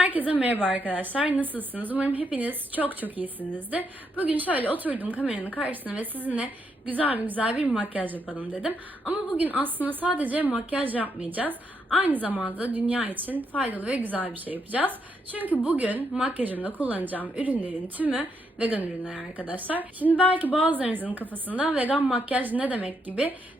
Herkese merhaba arkadaşlar. Nasılsınız? Umarım hepiniz çok çok iyisinizdir. Bugün şöyle oturdum kameranın karşısına ve sizinle güzel mi güzel bir makyaj yapalım dedim. Ama bugün aslında sadece makyaj yapmayacağız. Aynı zamanda dünya için faydalı ve güzel bir şey yapacağız. Çünkü bugün makyajımda kullanacağım ürünlerin tümü vegan ürünler arkadaşlar. Şimdi belki bazılarınızın kafasında vegan makyaj ne demek gibi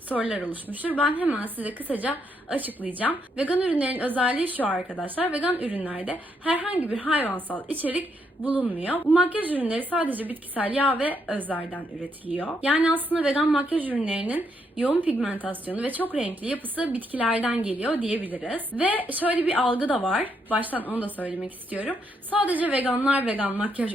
sorular oluşmuştur. Ben hemen size kısaca açıklayacağım. Vegan ürünlerin özelliği şu arkadaşlar. Vegan ürünlerde herhangi bir hayvansal içerik bulunmuyor. Bu makyaj ürünleri sadece bitkisel yağ ve özlerden üretiliyor. Yani aslında vegan makyaj ürünlerinin yoğun pigmentasyonu ve çok renkli yapısı bitkilerden geliyor diyebiliriz. Ve şöyle bir algı da var. Baştan onu da söylemek istiyorum. Sadece veganlar vegan makyaj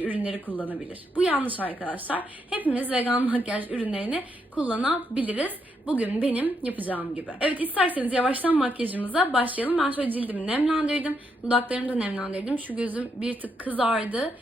ürünleri kullanabilir. Bu yanlış arkadaşlar. Hepimiz vegan makyaj ürünlerini kullanabiliriz. Bugün benim yapacağım gibi. Evet isterseniz yavaştan makyajımıza başlayalım. Ben şöyle cildimi nemlendirdim. Dudaklarımı da nemlendirdim. Şu gözüm bir tık kızardı.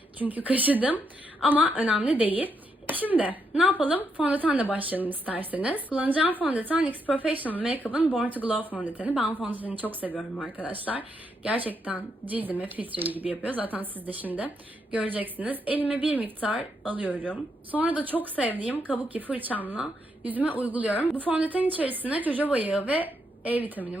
Çünkü kaşıdım. Ama önemli değil. Şimdi ne yapalım? Fondötenle başlayalım isterseniz. Kullanacağım fondöten NYX Professional Makeup'ın Born to Glow fondöteni. Ben fondöteni çok seviyorum arkadaşlar. Gerçekten cildimi filtreli gibi yapıyor. Zaten siz de şimdi göreceksiniz. Elime bir miktar alıyorum. Sonra da çok sevdiğim kabuki fırçamla yüzüme uyguluyorum. Bu fondöten içerisinde jojoba yağı ve E vitamini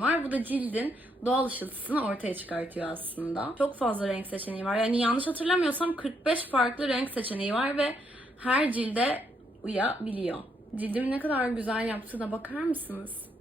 var. Bu da cildin doğal ışıltısını ortaya çıkartıyor aslında. Çok fazla renk seçeneği var. Yani yanlış hatırlamıyorsam 45 farklı renk seçeneği var ve her cilde uyabiliyor. Cildimi ne kadar güzel yaptığına bakar mısınız?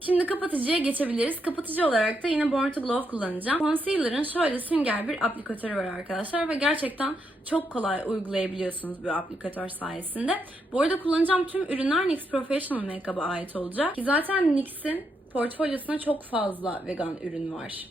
Şimdi kapatıcıya geçebiliriz. Kapatıcı olarak da yine Born to Glow kullanacağım. Concealer'ın şöyle sünger bir aplikatörü var arkadaşlar ve gerçekten çok kolay uygulayabiliyorsunuz bu aplikatör sayesinde. Bu arada kullanacağım tüm ürünler NYX Professional Makeup'a ait olacak. Ki zaten NYX'in portfolyosuna çok fazla vegan ürün var.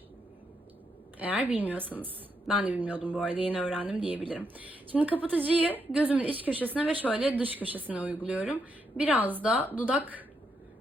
Eğer bilmiyorsanız. Ben de bilmiyordum bu arada yeni öğrendim diyebilirim. Şimdi kapatıcıyı gözümün iç köşesine ve şöyle dış köşesine uyguluyorum. Biraz da dudak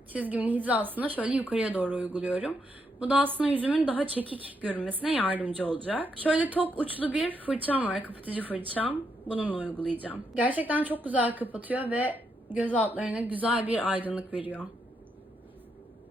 çizgimin hizasına şöyle yukarıya doğru uyguluyorum. Bu da aslında yüzümün daha çekik görünmesine yardımcı olacak. Şöyle tok uçlu bir fırçam var, kapatıcı fırçam. Bununla uygulayacağım. Gerçekten çok güzel kapatıyor ve göz altlarına güzel bir aydınlık veriyor.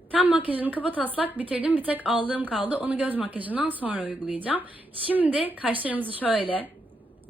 Ten makyajını kaba taslak bitirdim. Bir tek aldığım kaldı. Onu göz makyajından sonra uygulayacağım. Şimdi kaşlarımızı şöyle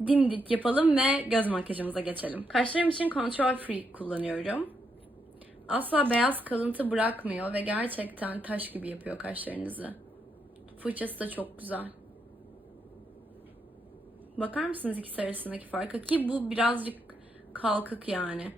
dimdik yapalım ve göz makyajımıza geçelim. Kaşlarım için Control Free kullanıyorum. Asla beyaz kalıntı bırakmıyor ve gerçekten taş gibi yapıyor kaşlarınızı. Fırçası da çok güzel. Bakar mısınız ikisi arasındaki farka? Ki bu birazcık kalkık yani.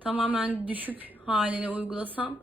Tamamen düşük haliyle uygulasam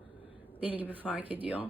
deli gibi fark ediyor.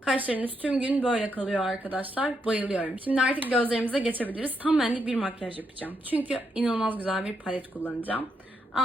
Kaşlarınız tüm gün böyle kalıyor arkadaşlar. Bayılıyorum. Şimdi artık gözlerimize geçebiliriz. Tam benlik bir makyaj yapacağım. Çünkü inanılmaz güzel bir palet kullanacağım.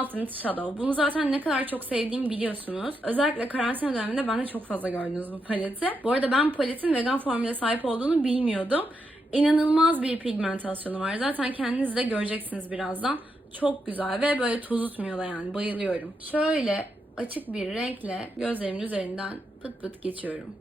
Ultimate Shadow. Bunu zaten ne kadar çok sevdiğimi biliyorsunuz. Özellikle karantina döneminde ben de çok fazla gördünüz bu paleti. Bu arada ben paletin vegan formüle sahip olduğunu bilmiyordum. İnanılmaz bir pigmentasyonu var. Zaten kendiniz de göreceksiniz birazdan. Çok güzel ve böyle tozutmuyor da yani. Bayılıyorum. Şöyle açık bir renkle gözlerimin üzerinden pıt pıt geçiyorum.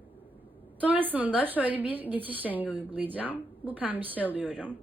Sonrasında şöyle bir geçiş rengi uygulayacağım. Bu pembişi alıyorum.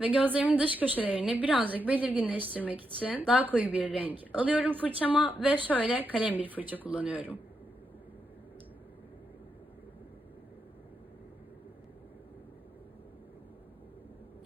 Ve gözlerimin dış köşelerini birazcık belirginleştirmek için daha koyu bir renk alıyorum fırçama ve şöyle kalem bir fırça kullanıyorum.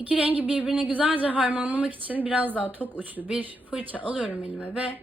İki rengi birbirine güzelce harmanlamak için biraz daha tok uçlu bir fırça alıyorum elime ve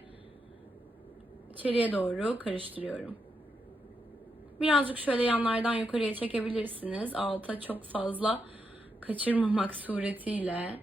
içeriye doğru karıştırıyorum. Birazcık şöyle yanlardan yukarıya çekebilirsiniz. Alta çok fazla kaçırmamak suretiyle.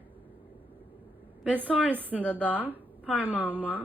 Ve sonrasında da parmağıma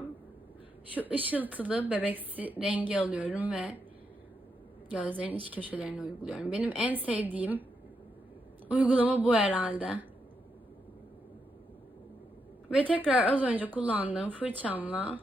şu ışıltılı bebeksi rengi alıyorum ve gözlerin iç köşelerine uyguluyorum. Benim en sevdiğim uygulama bu herhalde. Ve tekrar az önce kullandığım fırçamla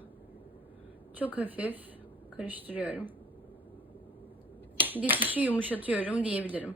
çok hafif karıştırıyorum. Geçişi yumuşatıyorum diyebilirim.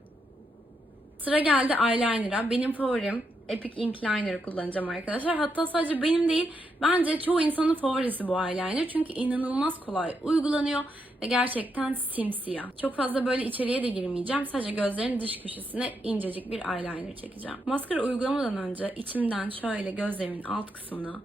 Sıra geldi eyeliner'a. Benim favorim Epic Ink Liner'ı kullanacağım arkadaşlar. Hatta sadece benim değil, bence çoğu insanın favorisi bu eyeliner. Çünkü inanılmaz kolay uygulanıyor ve gerçekten simsiyah. Çok fazla böyle içeriye de girmeyeceğim. Sadece gözlerin dış köşesine incecik bir eyeliner çekeceğim. Maskara uygulamadan önce içimden şöyle gözlerimin alt kısmına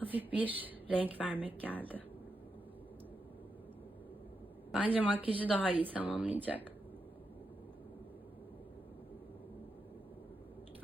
hafif bir renk vermek geldi. Bence makyajı daha iyi tamamlayacak.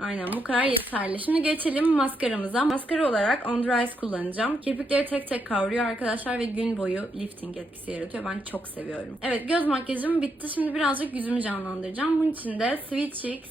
Aynen bu kadar yeterli. Şimdi geçelim maskaramıza. Maskara olarak Under Eyes kullanacağım. Kirpikleri tek tek kavruyor arkadaşlar ve gün boyu lifting etkisi yaratıyor. Ben çok seviyorum. Evet göz makyajım bitti. Şimdi birazcık yüzümü canlandıracağım. Bunun için de Sweet Cheeks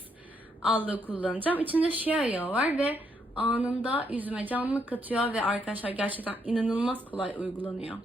aldığı kullanacağım. İçinde shea yağı var ve anında yüzüme canlılık katıyor ve arkadaşlar gerçekten inanılmaz kolay uygulanıyor.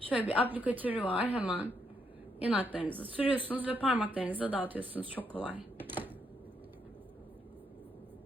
Şöyle bir aplikatörü var hemen. Yanaklarınızı sürüyorsunuz ve parmaklarınızla dağıtıyorsunuz. Çok kolay.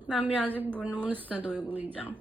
Ben birazcık burnumun üstüne de uygulayacağım.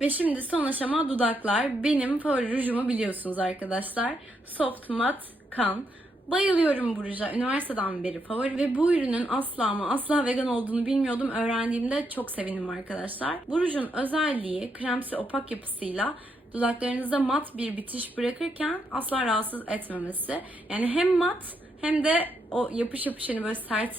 Ve şimdi son aşama dudaklar. Benim favori rujumu biliyorsunuz arkadaşlar. Soft Matte Kan. Bayılıyorum bu ruja. Üniversiteden beri favori ve bu ürünün asla ama asla vegan olduğunu bilmiyordum. Öğrendiğimde çok sevindim arkadaşlar. Bu rujun özelliği kremsi opak yapısıyla dudaklarınızda mat bir bitiş bırakırken asla rahatsız etmemesi. Yani hem mat hem de o yapış yapış hani böyle sert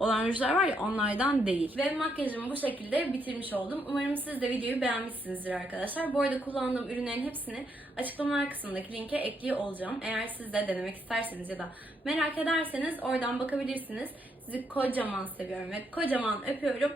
olan rujlar var ya onlardan değil. Ve makyajımı bu şekilde bitirmiş oldum. Umarım siz de videoyu beğenmişsinizdir arkadaşlar. Bu arada kullandığım ürünlerin hepsini açıklamalar kısmındaki linke ekliyor olacağım. Eğer siz de denemek isterseniz ya da merak ederseniz oradan bakabilirsiniz. Sizi kocaman seviyorum ve kocaman öpüyorum.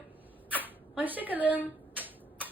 Hoşçakalın.